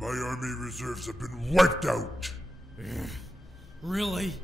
My army reserves have been wiped out. Really?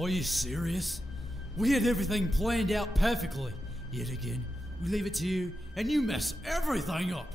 Are you serious? We had everything planned out perfectly. Yet again, we leave it to you, and you mess everything up.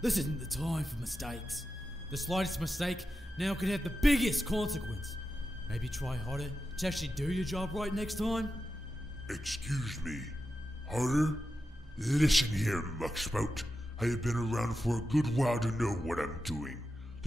This isn't the time for mistakes. The slightest mistake now could have the biggest consequence. Maybe try harder to actually do your job right next time? Excuse me. Harder? Listen here, Muckspout. I have been around for a good while to know what I'm doing.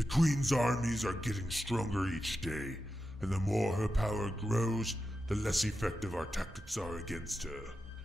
The Queen's armies are getting stronger each day, and the more her power grows, the less effective our tactics are against her.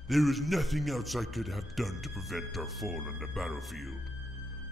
There is nothing else I could have done to prevent our fall on the battlefield.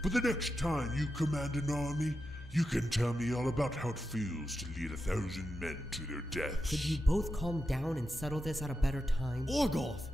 But the next time you command an army, you can tell me all about how it feels to lead a thousand men to their deaths. Could you both calm down and settle this at a better time? Orgoth,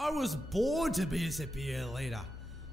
I was born to be a superior leader.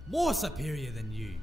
More superior than you.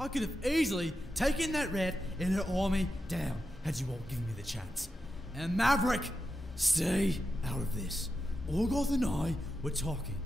I could have easily taken that rat and her army down had you all given me the chance. And Maverick, stay out of this. Orgoth and I were talking.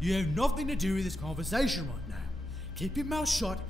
You have nothing to do with this conversation right now. Keep your mouth shut,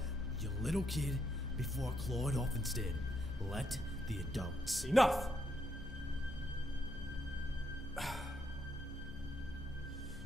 you little kid, before I claw it off instead. Let the adults. Enough!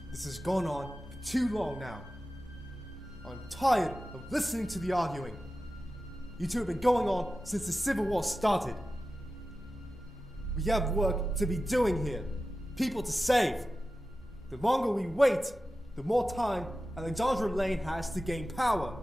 This has gone on for too long now. I'm tired of listening to the arguing. You two have been going on since the Civil War started. We have work to be doing here, people to save. The longer we wait, the more time Alexandra Lane has to gain power.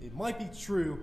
It might be true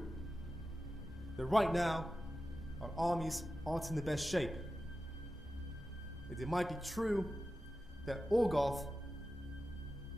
that right now our armies aren't in the best shape. It might be true that Orgoth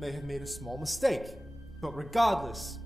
may have made a small mistake. But regardless,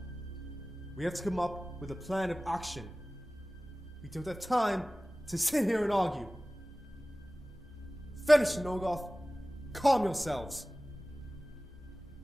we have to come up with a plan of action. We don't have time to sit here and argue. Finish, Nogoth. Calm yourselves.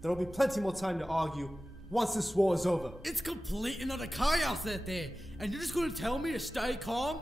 There will be plenty more time to argue once this war is over. It's complete and utter chaos out there, and you're just gonna tell me to stay calm?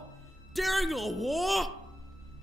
During a war?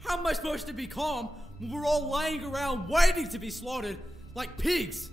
How am I supposed to be calm when we're all laying around waiting to be slaughtered like pigs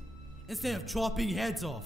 instead of chopping heads off?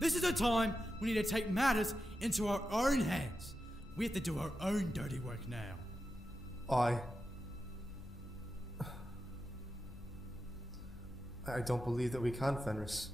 This is a time we need to take matters into our own hands. We have to do our own dirty work now. I. I don't believe that we can, Fenris.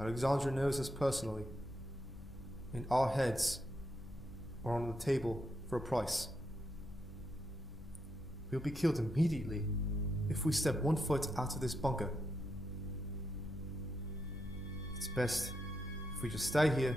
Alexandra knows us personally, and our heads are on the table for a price. We'll be killed immediately if we step one foot out of this bunker. It's best if we just stay here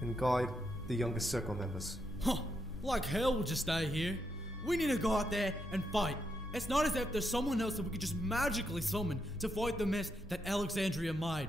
and guide the younger circle members. Huh, like hell we'll just stay here. We need to go out there and fight. It's not as if there's someone else that we could just magically summon to fight the mess that Alexandra made.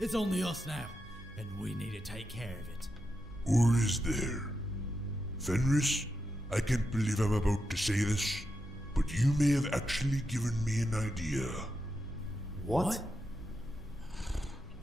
It's only us now, and we need to take care of it. Or is there? Fenris, I can't believe I'm about to say this, but you may have actually given me an idea. What?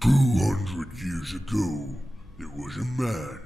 200 years ago, there was a man.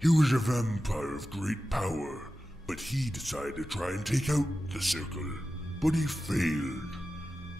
He was a vampire of great power, but he decided to try and take out the circle. But he failed.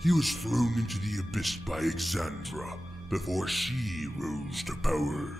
He was thrown into the abyss by Exandra before she rose to power.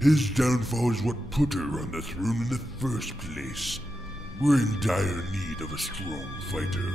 His downfall is what put her on the throne in the first place. We're in dire need of a strong fighter.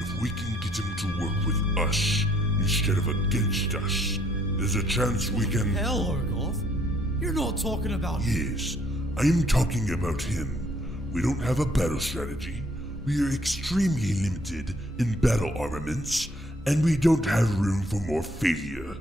If we can get him to work with us instead of against us, there's a chance we can. Hell, Orgoth, you're not talking about. Yes, I'm talking about him. We don't have a battle strategy. We are extremely limited in battle armaments, and we don't have room for more failure.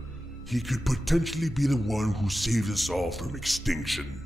He could potentially be the one who saves us all from extinction.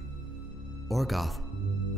Orgoth,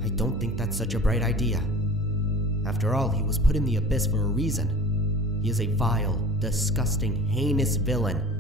I don't think that's such a bright idea. After all, he was put in the abyss for a reason. He is a vile, disgusting, heinous villain.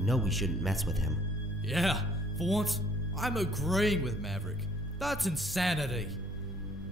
You know we shouldn't mess with him. Yeah, for once, I'm agreeing with Maverick. That's insanity.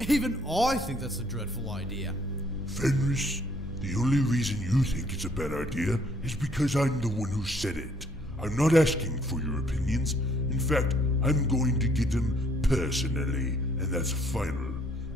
Even I think that's a dreadful idea. Fenris, the only reason you think it's a bad idea is because I'm the one who said it. I'm not asking for your opinions. In fact, I'm going to get him personally, and that's final.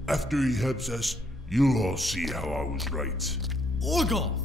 After he helps us, You'll all see how I was right. Orgoth,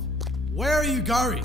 where are you going?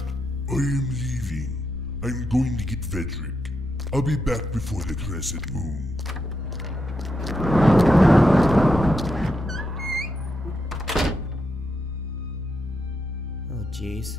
I am leaving. I'm going to get Vederic. I'll be back before the crescent moon. Oh, jeez.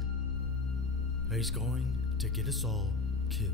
He's going to get us all killed.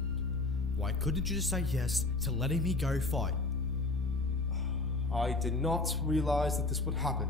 Why couldn't you just say yes to letting me go fight? I did not realize that this would happen.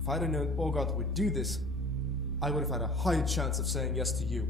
If I'd have known Orgoth would do this, I would have had a higher chance of saying yes to you.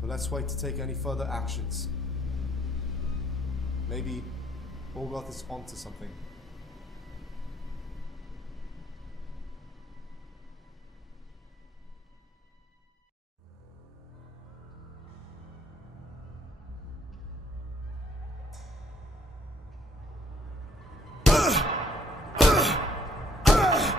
But let's wait to take any further actions. Maybe Orgoth is onto something.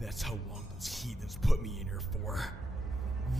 That's how long those heathens put me in here for.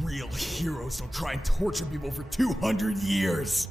Real heroes don't try and torture people for 200 years.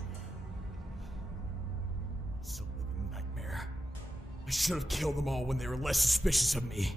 It's a living nightmare. I should have killed them all when they were less suspicious of me.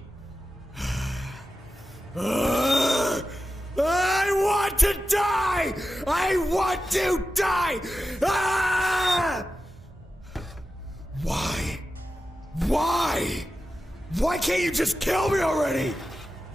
I want to die! I want to die! Ah! Why? Why? Why can't you just kill me already?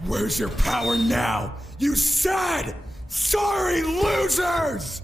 Where's your power now? You said! Sorry, losers!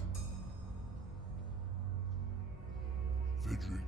Vederic.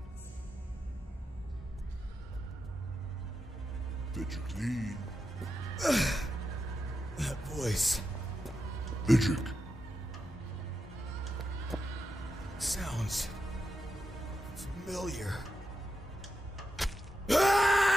Vederic Laine. That voice Vederic. sounds familiar. Ah!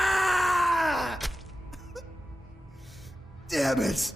Damn it!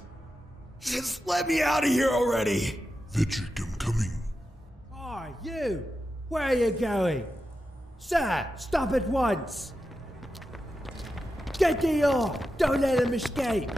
Just let me out of here already! Vederic, I'm coming. Hi, you! Where are you going? Sir, stop at once! Get the off! Don't let him escape!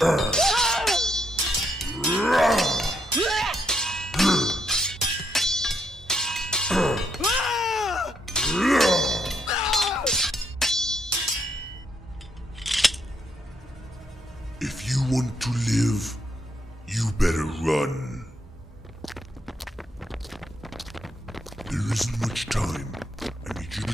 If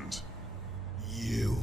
imprisoned. You.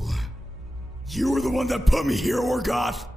You were the one that put me here, Orgoth!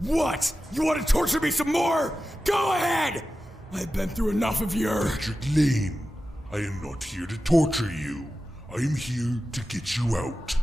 What? You want to torture me some more? Go ahead! I've been through enough of your. Vederic Laine, I am not here to torture you. I am here to get you out.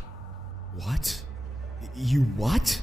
What? You what?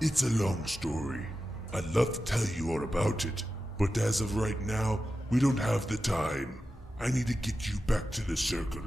It's a long story. I'd love to tell you all about it, but as of right now, we don't have the time. I need to get you back to the circle.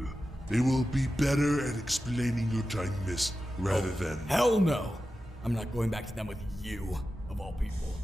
They will be better at explaining your time missed rather oh, than. Hell no! I'm not going back to them with you, of all people.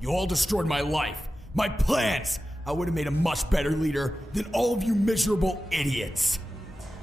You all destroyed my life, my plans! I would have made a much better leader than all of you miserable idiots!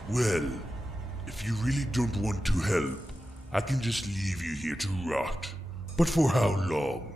Well, if you really don't want to help, I can just leave you here to rot. But for how long?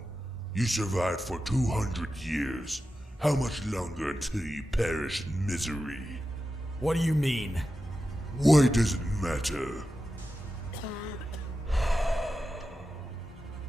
You survived for 200 years. How much longer until you perish in misery? What do you mean? Why does it matter?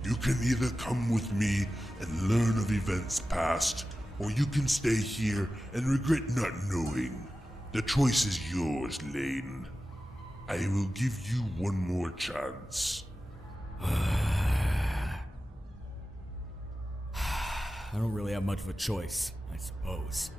You can either come with me and learn of events past, or you can stay here and regret not knowing. The choice is yours, Laine. I will give you one more chance. I don't really have much of a choice, I suppose.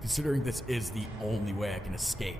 Considering this is the only way I can escape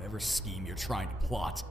whatever scheme you're trying to plot,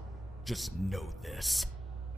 just know this.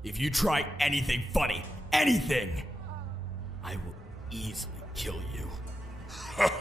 If you try anything funny, anything, I will easily kill you.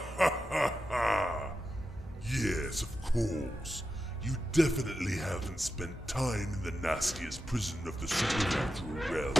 Yes, of course. You definitely haven't spent time in the nastiest prison of the supernatural realm.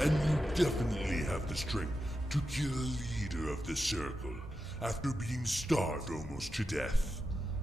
And you definitely have the strength to kill a leader of the circle after being starved almost to death.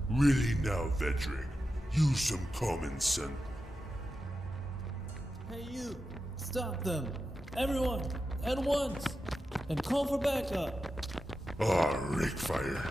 Really now, Vederic, Use some common sense. Hey you! Stop them! Everyone! At once! And call for backup! Ah, Rickfire.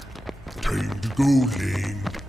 Time to go, Laine.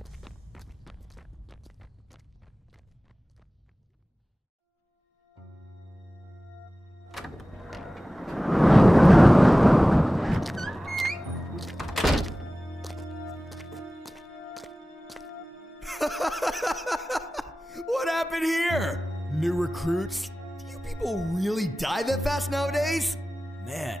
Do people really die that fast nowadays? Man,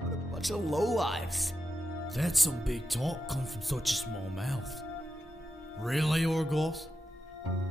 what a bunch of lowlives. That's some big talk come from such a small mouth. Really, Orgoth?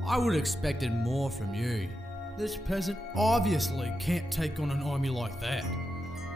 I would have expected more from you. This peasant obviously can't take on an army like that.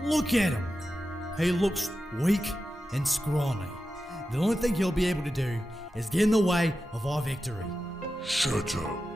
Look at him. He looks weak and scrawny. The only thing he'll be able to do is get in the way of our victory. Shut up.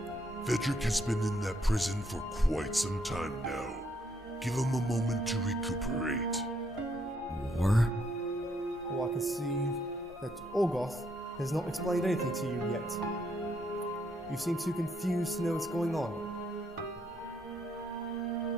Frederick has been in that prison for quite some time now. Give him a moment to recuperate. War? Well, I can see that Orgoth has not explained anything to you yet. You seem too confused to know what's going on.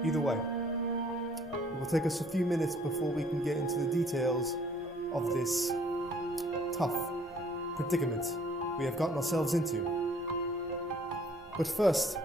Either way, it will take us a few minutes before we can get into the details of this tough predicament we have gotten ourselves into. But first,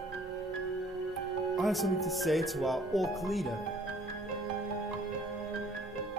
I have something to say to our orc leader.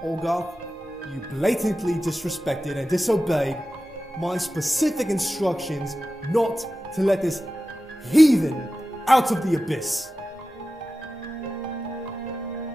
Orgoth, you blatantly disrespected and disobeyed my specific instructions not to let this heathen out of the abyss.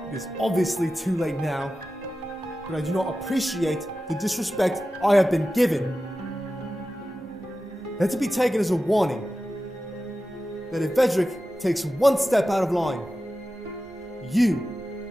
It is obviously too late now, but I do not appreciate the disrespect I have been given. Let it be taken as a warning that if Vederic takes one step out of line, you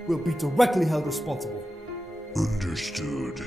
will be directly held responsible. Understood.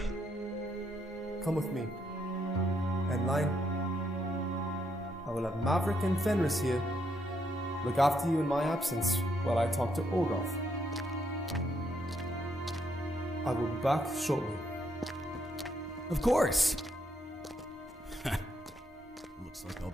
Come with me. And Laine, I will have Maverick and Fenris here look after you in my absence while I talk to Orgoth. I will be back shortly. Of course.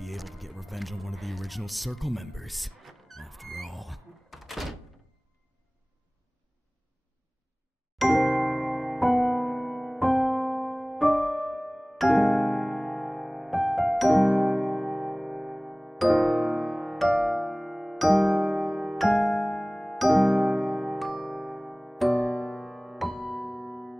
Be able to get revenge on one of the original Circle members. After all.